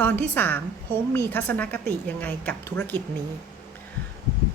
ตอนที่3โฮมมีทัศนคติยังไงกับธุรกิจนี้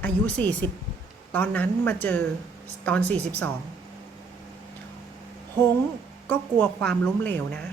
อายุ 40 ตอนนั้นมาเจอตอน 42 ฮงก็กลัวความล้มเหลวนะ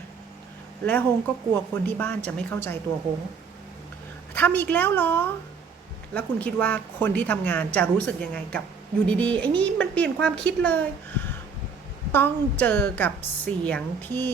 และฮงก็กลัวคนที่บ้านจะไม่เข้าใจตัวฮงทำอีกแล้วเหรอ แล้วคุณคิดว่าคนที่ทำงานจะรู้สึกยังไงกับอยู่ดีๆไอ้นี่มันเปลี่ยนความคิดเลย ต้องเจอกับเสียงที่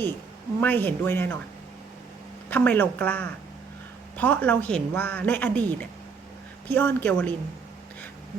ไม่เห็นด้วยแน่นอน ทำไมเรากล้า เพราะเราเห็นว่าในอดีตพี่อ้อนเกวลิน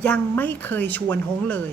ยังไม่เคยชวนฮงเลย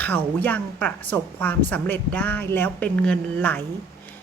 เขายังประสบความสำเร็จได้แล้วเป็นเงินไหล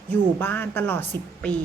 อยู่บ้านตลอด 10 ปี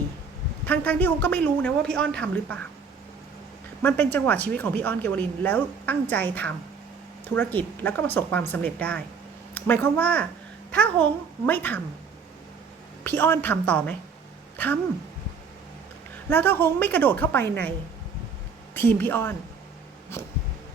ทั้งๆทที่ฮงก็ไม่รู้นะว่าพี่อ้อนทำหรือเปล่า มันเป็นจังหวะชีวิตของพี่อ้อนเกวลินแล้วตั้งใจทำธุรกิจแล้วก็ประสบความสำเร็จได้ หมายความว่า ถ้าฮงไม่ทำพี่อ้อนทำต่อไหม ทำแล้วถ้าฮงไม่กระโดดเข้าไปใน ทีมพี่อ้อน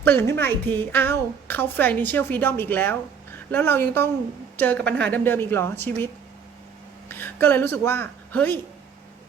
ตื่นขึ้นมาอีกที อ้าวเขา financial freedom อีกแล้ว แล้วเรายังต้องเจอกับปัญหาเดิมๆอีกเหรอชีวิต ก็เลยรู้สึกว่า เฮ้ย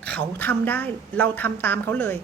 เขาทำได้เราทำตามเขาเลย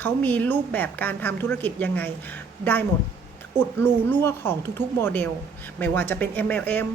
เขามีรูปแบบการทำธุรกิจยังไงได้หมดอุดรูรั่วของทุกๆ โมเดล ไม่ว่าจะเป็น MLM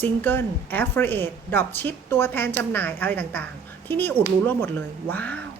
Single Affiliate Dropship ตัวแทนจำหน่ายอะไรต่าง ที่นี่อุดรูรั่วหมดเลย ว้าว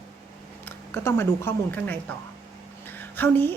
ก็ต้องมาดูข้อมูลข้างในต่อ คราวนี้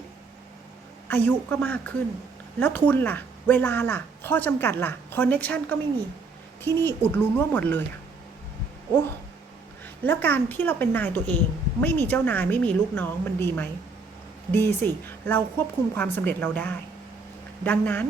อายุก็มากขึ้น แล้วทุนล่ะ เวลาล่ะ ข้อจำกัดล่ะคอนเน็ชันก็ไม่มี ที่นี่อุดรูรั่วหมดเลยอะโอ้แล้วการที่เราเป็นนายตัวเอง ไม่มีเจ้านายไม่มีลูกน้องมันดีไหม ดีสิ เราควบคุมความสำเร็จเราได้ ดังนั้น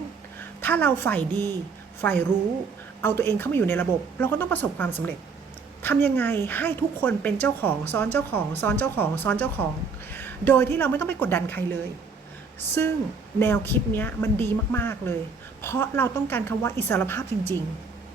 ถ้าเราฝ่ายดี ฝ่ายรู้ เอาตัวเองเข้ามาอยู่ในระบบ เราก็ต้องประสบความสำเร็จ ทำยังไงให้ทุกคนเป็นเจ้าของซ้อนเจ้าของ ซ้อนเจ้าของซ้อนเจ้าของ โดยที่เราไม่ต้องไปกดดันใครเลย ซึ่งแนวคิดเนี้ยมันดีมากๆเลย เพราะเราต้องการคำว่าอิสรภาพจริง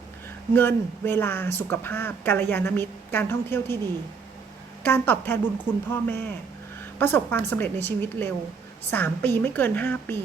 ๆ เงินเวลาสุขภาพกาลยานมิตร การท่องเที่ยวที่ดี การตอบแทนบุญคุณพ่อแม่ ประสบความสำเร็จในชีวิตเร็ว 3 ปีไม่เกิน 5 ปี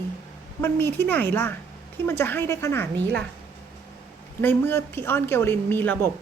มันมีที่ไหนล่ะ ที่มันจะให้ได้ขนาดนี้ล่ะ ในเมื่อพี่อ้อนเกลลินมีระบบ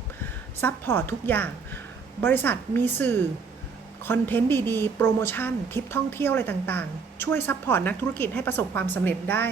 ซัพพอร์ตทุกอย่าง บริษัทมีสื่อคอนเทนต์ดีๆ โปรโมชั่นทริปท่องเที่ยวอะไรต่างๆ ช่วยซัพพอร์ตนักธุรกิจให้ประสบความสำเร็จได้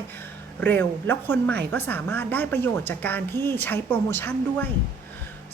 เร็ว แล้วคนใหม่ก็สามารถได้ประโยชน์จากการที่ใช้โปรโมชั่นด้วย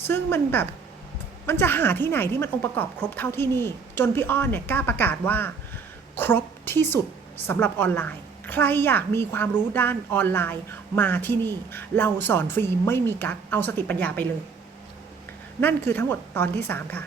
ซึ่งมันแบบมันจะหาที่ไหนที่มันองค์ประกอบครบเท่าที่นี่ จนพี่อ้อนเนี่ยกล้าประกาศว่า ครบที่สุดสำหรับออนไลน์ ใครอยากมีความรู้ด้านออนไลน์มาที่นี่ เราสอนฟรีไม่มีกักเอาสติปัญญาไปเลย นั่นคือทั้งหมดตอนที่ 3 ค่ะ